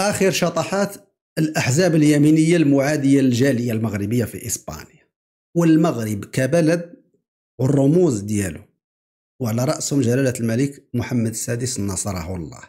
آخر شطحات الأحزاب اليمينية المعادية للجالية المغربية في إسبانيا. والمغرب كبلد والرموز ديالو. وعلى رأسهم جلالة الملك محمد السادس نصره الله.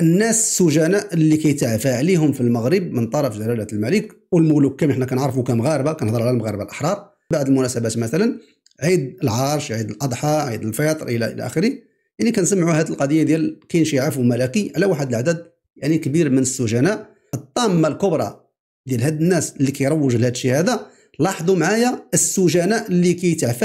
الناس السجناء اللي كيتعفى عليهم في المغرب من طرف جلالة الملك والملوك. كما حنا كنعرفوا كمغاربة كنهضر على المغاربة الأحرار. بعض المناسبات مثلا عيد العرش عيد الأضحى عيد الفطر إلى إلى آخره. يعني كنسمعوا هذه القضية ديال كاين شي عفو ملكي على واحد العدد يعني كبير من السجناء. الطامة الكبرى ديال هاد الناس اللي كيروج لهذا الشيء هذا لاحظوا معايا السجناء اللي كيتعفى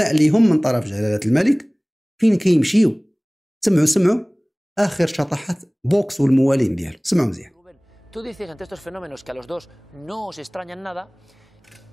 عليهم من طرف جلالة الملك. فين كيمشيو؟ سمعوا سمعوا. آخر شطحات Vox والموالين ديالو. سمعوا مزيان. Tú dices ante estos fenómenos que a los dos no os extrañan nada,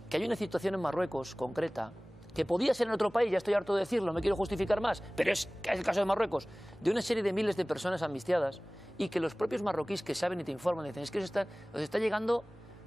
que hay una situación en Marruecos concreta, que podía ser en otro país, ya estoy harto de decirlo, no me quiero justificar más, pero es, es el caso de Marruecos, de una serie de miles de personas amnistiadas y que los propios marroquíes que saben y te informan dicen, es que os está, os está llegando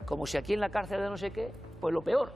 como si aquí en la cárcel de no sé qué, pues lo peor.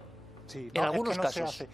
Sí, en no, algunos es que no se casos. hace.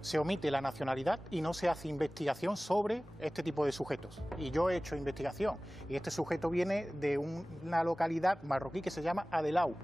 Se omite la nacionalidad y no se hace investigación sobre este tipo de sujetos. Y yo he hecho investigación. Y este sujeto viene de un- una localidad marroquí que se llama Adelau,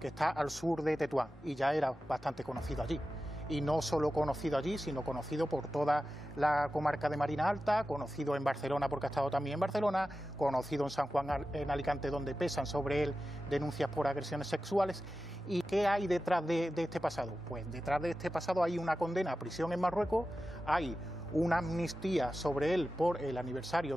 que está al sur de Tetuán. Y ya era bastante conocido allí. Y no solo conocido allí, sino conocido por toda la comarca de Marina Alta, conocido en Barcelona porque ha estado también en Barcelona, conocido en San Juan en Alicante donde pesan sobre él denuncias por agresiones sexuales. ¿Y qué hay detrás de, de este pasado? Pues detrás de este pasado hay una condena a prisión en Marruecos, hay una amnistía sobre él por el aniversario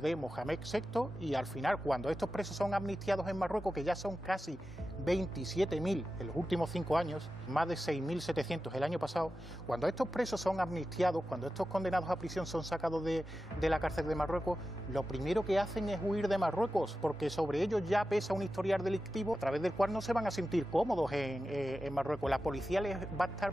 de Mohamed VI y al final cuando estos presos son amnistiados en Marruecos, que ya son casi 27.000 en los últimos cinco años, más de 6.700 el año pasado, cuando estos presos son amnistiados, cuando estos condenados a prisión son sacados de, de la cárcel de Marruecos, lo primero que hacen es huir de Marruecos, porque sobre ellos ya pesa un historial delictivo a través del cual no se van a sentir cómodos en, eh, en Marruecos. La policía les va a estar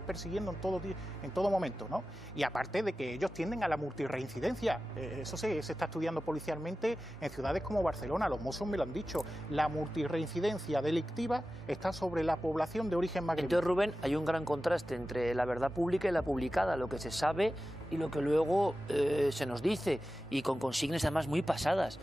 persiguiendo en todo, en todo momento, ¿no? Y aparte de que ellos tienden a la multirreincidencia, eh, eso se, se está estudiando policialmente en ciudades como Barcelona, los mozos me lo han dicho, la multirreincidencia delictiva está sobre la población de origen magrebí. Entonces, Rubén, hay un gran contraste entre la verdad pública y la publicada, lo que se sabe y lo que luego eh, se nos dice, y con consignas además muy pasadas.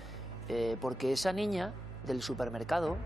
Eh, porque esa niña del supermercado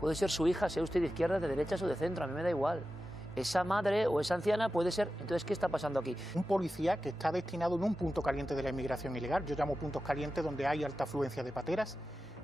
puede ser su hija, sea usted de izquierda, de derecha o de centro, a mí me da igual. Esa madre o esa anciana puede ser. Entonces, ¿qué está pasando aquí? un policía que está destinado en un punto caliente de la inmigración ilegal, yo llamo puntos calientes donde hay alta afluencia de pateras,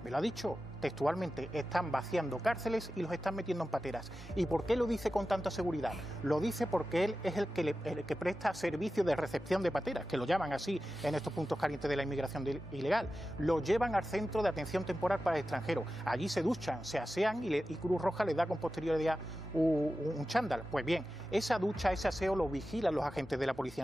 me lo ha dicho textualmente, están vaciando cárceles y los están metiendo en pateras. ¿Y por qué lo dice con tanta seguridad? Lo dice porque él es el que, presta servicio de recepción de pateras, que lo llaman así en estos puntos calientes de la inmigración ilegal. Lo llevan al centro de atención temporal para extranjeros. Allí se duchan, se asean y Cruz Roja les da con posterioridad un, un chándal. Pues bien, esa ducha, ese aseo lo vigilan los agentes de la Policía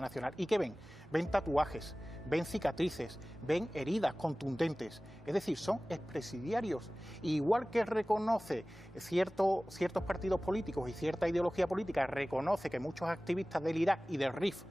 Nacional. ¿Y qué ven? Ven tatuajes, ven cicatrices, ven heridas contundentes. Es decir, son expresidiarios. Igual que reconoce cierto- ciertos partidos políticos y cierta ideología política, reconoce que muchos activistas del Irak y del RIF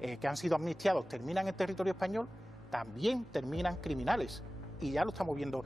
eh, que han sido amnistiados terminan en territorio español, también terminan criminales. Y ya lo estamos viendo.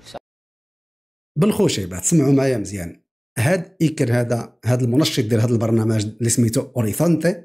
بالخوشي بعد سمعوا معايا مزيان هاد إيكر هذا هاد المنشط ديال هذا البرنامج اللي سميتو اوريثونتي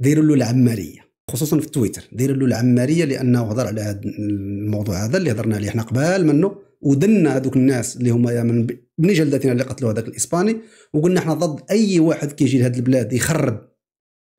ديروا له العمارية خصوصا في تويتر ديروا له العمارية لأنه هضر على هذا الموضوع هذا اللي هضرنا عليه حنا قبال منه ودنا هذوك الناس اللي هما من بني جلدتنا اللي قتلوا هذاك الإسباني وقلنا إحنا ضد أي واحد كيجي لهاد البلاد يخرب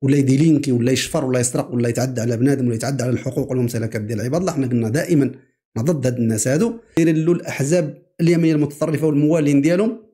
ولا يديلينكي ولا يشفر ولا يسرق ولا يتعدى على بنادم ولا يتعدى على الحقوق والممتلكات ديال العباد الله حنا قلنا دائما حنا ضد هاد الناس هادو. دير له الأحزاب اليمينيه المتطرفة والموالين ديالهم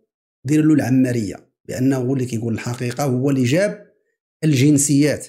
دير له العمارية لأنه هو اللي كيقول الحقيقة هو اللي جاب الجنسيات.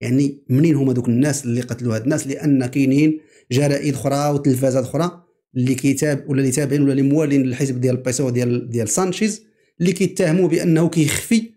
يعني منين هما دوك الناس اللي قتلوا هاد الناس؟ لأن كاينين جرائد أخرى وتلفازات أخرى اللي كيتاب ولا اللي تابعين ولا اللي موالين للحزب ديال PSOE ديال ديال سانشيز اللي كيتهموا بأنه كيخفي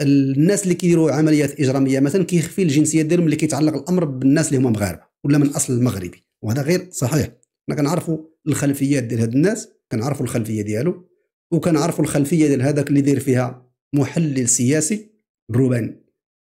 الناس اللي كيديروا عمليات إجرامية مثلا كيخفي الجنسيات ديالهم اللي كيتعلق الأمر بالناس اللي هما مغاربة ولا من أصل مغربي وهذا غير صحيح. حنا كنعرفوا الخلفيات ديال هاد الناس كنعرفوا الخلفية ديالو. وكنعرفوا الخلفية ديال هذاك اللي داير فيها محلل سياسي روبان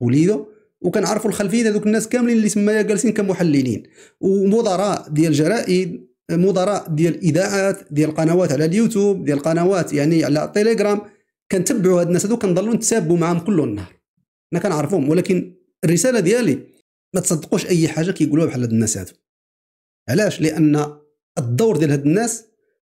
وليدو. وكنعرفوا الخلفية ديال دوك الناس كاملين اللي تمايا جالسين كمحللين. ومدراء ديال جرائد مدراء ديال إذاعات ديال قنوات على اليوتيوب ديال قنوات يعني على تيليجرام كنتبعوا هاد الناس هادو كنضلوا نتسابوا معاهم كل النهار. أنا كنعرفهم ولكن الرسالة ديالي ما تصدقوش أي حاجة كيقولوها بحال هاد الناس هادو. علاش؟ لأن الدور ديال هاد الناس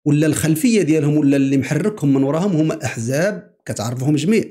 ولا الخلفية ديالهم ولا اللي محركهم من وراهم هما أحزاب كتعرفهم جميع.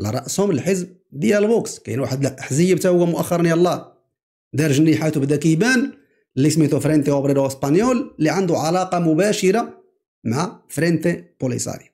على رأسهم الحزب ديال Vox كاين واحد الحزيب حتى هو مؤخرا يلاه دار جنيحاته بدا كيبان اللي سميتو Frente Obrero Español اللي عنده علاقة مباشرة مع Frente Polisario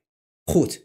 خوت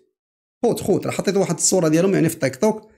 خوت خوت. راه حطيت واحد الصورة ديالهم يعني في التيك توك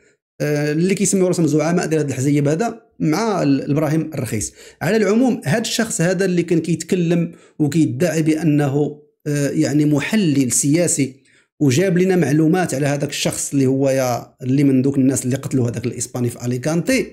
آه، اللي كيسميو راسهم زعماء ديال هذا الحزيب هذا مع إبراهيم الرخيص. على العموم هذا الشخص هذا اللي كان كيتكلم وكيدعي بأنه يعني محلل سياسي وجاب لنا معلومات على هذاك الشخص اللي هو يا اللي من دوك الناس اللي قتلوا هذاك الإسباني في أليكانتي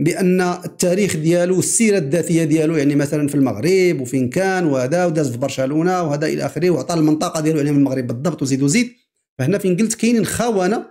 بأن التاريخ ديالو السيرة الذاتية ديالو يعني مثلا في المغرب وفين كان وهذا وداز في برشلونة وهذا إلى آخره وعطى المنطقة ديالو يعني من المغرب بالضبط وزيد وزيد. فهنا فين قلت كاينين خونه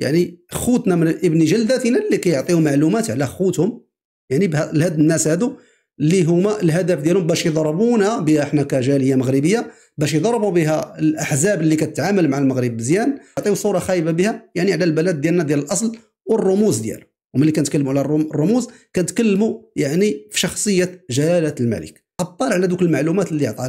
يعني خوتنا من ابن جلدتنا اللي كيعطيو معلومات على خوتهم يعني لهاد الناس هادو. اللي هما الهدف ديالهم باش يضربونا بها إحنا كجالية مغربية باش يضربوا بها الأحزاب اللي كتعامل مع المغرب مزيان يعطيو صورة خايبة بها يعني على البلد ديالنا ديال الأصل والرموز ديالو. وملي كنتكلموا على الرموز كنتكلموا يعني في شخصية جلالة الملك. ابار على دوك المعلومات اللي عطاها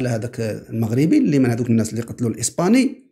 لهذاك المغربي اللي من هذوك الناس اللي قتلوا الإسباني.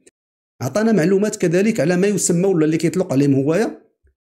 عطانا معلومات كذلك على ما يسمى ولا اللي كيطلق عليهم هوايا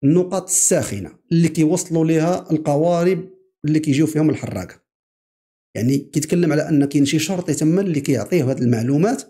النقاط الساخنة اللي كيوصلوا لها القوارب اللي كيجيو فيهم الحراقة. يعني كيتكلم على أن كاين شي شرطي تما اللي كيعطيه هذه المعلومات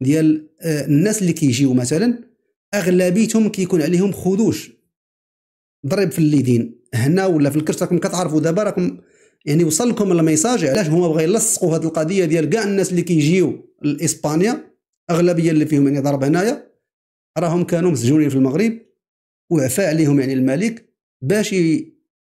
ديال آه، الناس اللي كيجيو مثلا أغلبيتهم كيكون عليهم خدوش. ضرب في اليدين هنا ولا في الكرش راكم كتعرفوا دابا راكم يعني وصل لكم ال message علاش هما بغا يلصقوا هذه القضية ديال كاع الناس اللي كيجيو لإسبانيا. أغلبية اللي فيهم يعني ضرب هنايا. راهم كانوا مسجونين في المغرب وعفى عليهم يعني الملك باش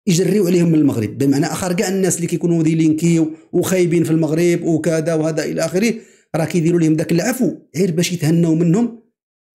يجريو عليهم من المغرب. بمعنى آخر كاع الناس اللي كيكونوا ديلينكيو وخايبين في المغرب وكذا وهذا إلى آخره راه كيديروا لهم ذاك العفو غير باش يتهنوا منهم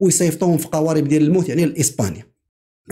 ويصيفطوهم في قوارب ديال الموت يعني لإسبانيا.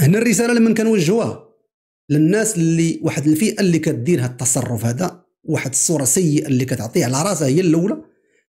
هنا الرسالة لمن كنوجهوها؟ للناس اللي واحد الفئة اللي كدير هذا التصرف هذا واحد الصورة سيئة اللي كتعطيه على راسها هي الأولى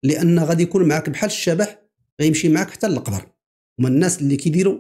لأن غادي يكون معك بحال الشبح غيمشي معك حتى للقبر. هما الناس اللي كيديروا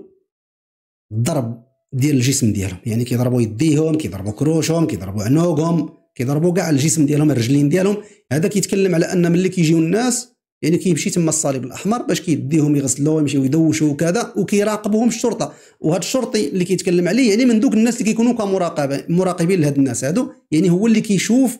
الضرب ديال الجسم ديالهم. يعني كيضربوا يديهم كيضربوا كروشهم كيضربوا عنقهم كيضربوا كاع الجسم ديالهم الرجلين ديالهم. هذا كيتكلم على أن ملي كيجيو الناس يعني كيمشي تما الصليب الأحمر باش كيديهم يغسلوه ويمشيو يدوشوا وكذا وكيراقبوهم الشرطة. وهذا الشرطي اللي كيتكلم عليه يعني من دوك الناس اللي كيكونوا كمراقبه مراقبين لهاد الناس هادو يعني هو اللي كيشوف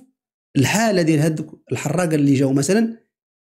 الحالة ديال هاد الحراقة اللي جاو مثلا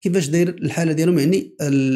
كيفاش داير الحالة ديالهم يعني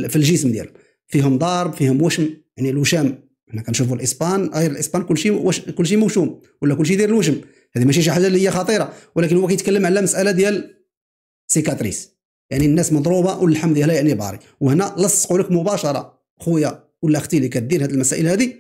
في الجسم ديالهم. فيهم ضارب فيهم وشم يعني الوشام حنا كنشوفوا الإسبان غير الإسبان كلشي وش كلشي موشوم ولا كلشي داير الوشم هذه ماشي شي حاجة اللي هي خطيرة. ولكن هو كيتكلم على مسألة ديال cicatrices. يعني الناس مضروبة واللحم ديالها يعني باري وهنا لصقوا لك مباشرة خويا ولا أختي اللي كدير هذه المسائل هذه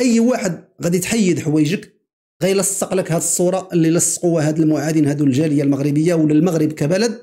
أي واحد غادي تحيد حوايجك غيلصق لك هذه الصورة اللي لصقوها هاد المعادين هادو الجالية المغربية ولا المغرب كبلد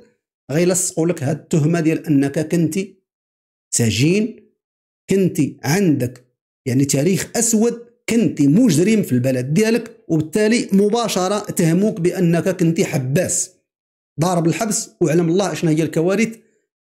غيلصقوا لك هاد التهمة ديال أنك كنتي سجين كنتي عندك يعني تاريخ أسود كنتي مجرم في البلد ديالك وبالتالي مباشرة تهموك بأنك كنتي حباس. ضارب الحبس وعلم الله شنو هي الكوارث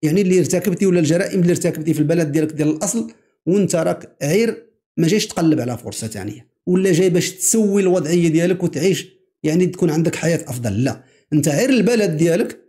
يعني اللي ارتكبتي ولا الجرائم اللي ارتكبتي في البلد ديالك ديال الأصل وأنت راك غير ما جايش تقلب على فرصة ثانية. ولا جاي باش تسوي الوضعية ديالك وتعيش يعني تكون عندك حياة أفضل. لا أنت غير البلد ديالك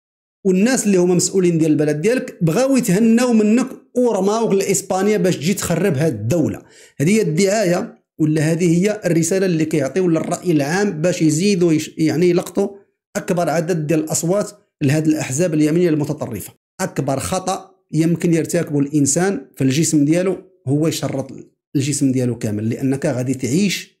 والناس اللي هما مسؤولين ديال البلد ديالك بغاو يتهناو منك ورماوك لإسبانيا باش تجي تخرب هذه الدولة. هذه هي الدعاية ولا هذه هي الرسالة اللي كيعطيو للرأي العام باش يزيدوا يعني يلقطوا أكبر عدد ديال الأصوات لهذه الأحزاب اليمينية المتطرفة. أكبر خطأ يمكن يرتكبه الإنسان في الجسم ديالو هو يشرط الجسم ديالو كامل لأنك غادي تعيش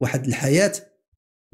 واحد الحياة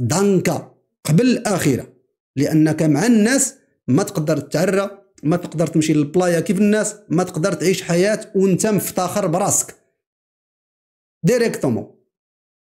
ضنكه قبل الآخرة لأنك مع الناس ما تقدر تعرى ما تقدر تمشي للبلايا كيف الناس ما تقدر تعيش حياة وانت مفتخر براسك. ديريكتومون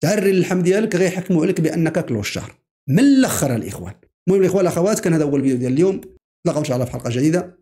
تعري اللحم ديالك غيحكموا عليك بأنك كلو الشهر. من الأخر الإخوان. المهم الإخوان الأخوات كان هذا هو الفيديو ديال اليوم. نتلاقاو إن شاء الله في حلقة جديدة.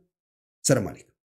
السلام عليكم.